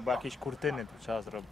Albo jakieś kurtyny tu trzeba zrobić.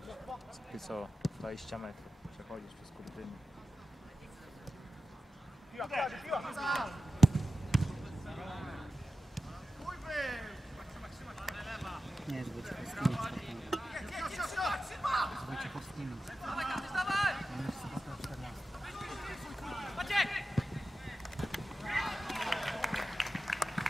Ty co, 20 metrów. Przechodzisz przez kurtyny. Nie, z Wojciechowskimi.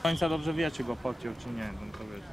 Do końca dobrze wie, czy go podciął, czy nie. No to wiesz.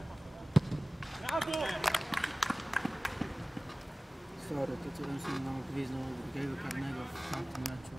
Sorry, to co tam sobie nam gwizdną drugiego karnego w tamtym meczu.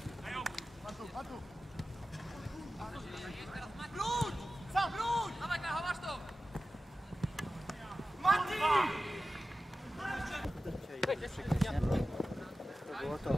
To było to.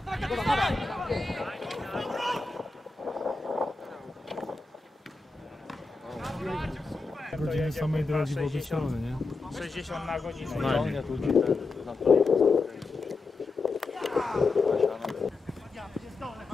Godziny samej drogi w obie strony, nie? 60 na godzinę. Najmniej.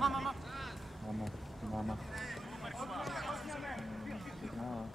Mama, mama. No.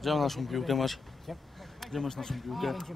Gdzie naszą piłkę masz? Gdzie masz naszą piłkę? Będzie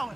To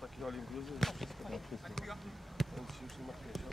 taki all inclusive, że wszystko na wszystko. Więc się już nie martwię się.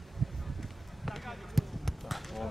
Tak, o,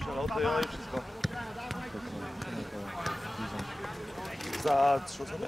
Przeloty, ja i wszystko. Za trzy osoby?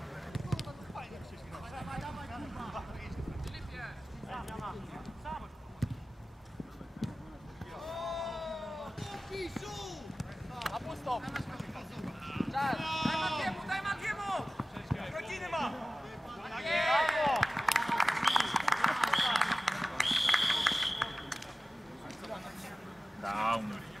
Down.